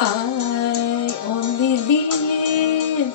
I only live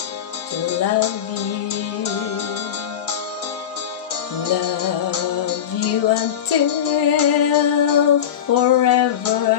to love you, love you until forever,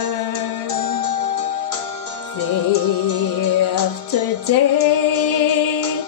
day after day,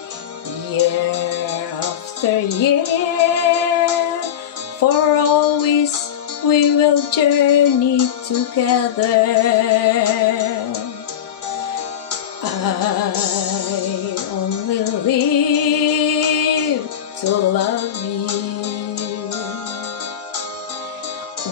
year after year, for always we will journey together. Love you.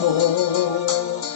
Oh,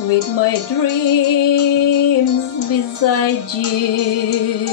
with my dreams beside you.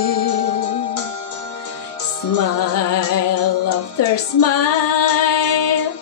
Smile after smile,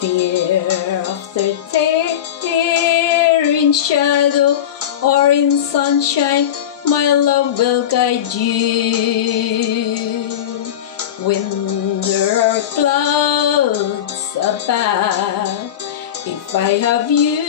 tear after tear in shadow or in sunshine my love will guide you. When are clouds above, if I have you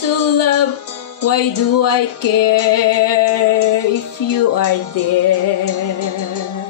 to love, why do I care if you are there?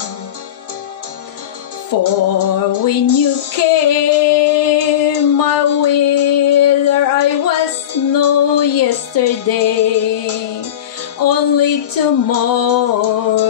For when you came my way, there I was no yesterday only tomorrow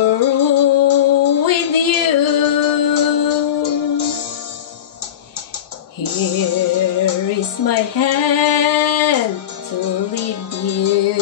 my hand to lead you.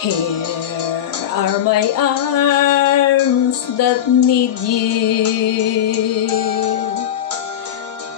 Here are my arms that need you.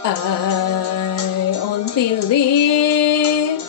I only live,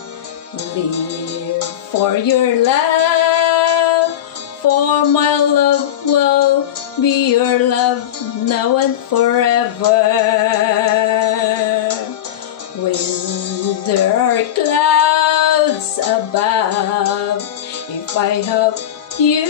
live for your love, for my love will be your love now and forever. I have you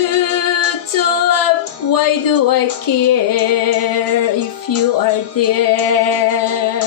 to love, why do I care if you are there?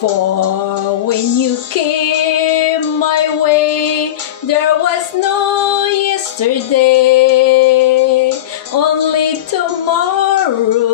For when you came my way, there was no yesterday, only tomorrow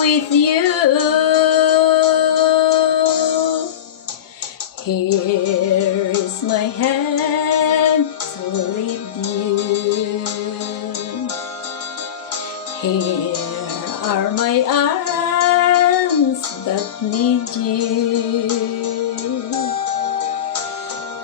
with you. Here Here are my arms that need you.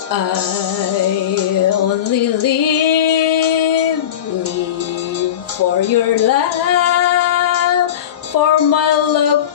I only live, live for your love, for my love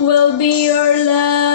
will be your love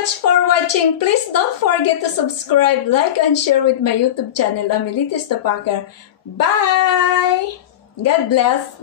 much for watching. Please don't forget to subscribe, like, and share with my YouTube channel, Amelitis the Packer. Bye! God bless!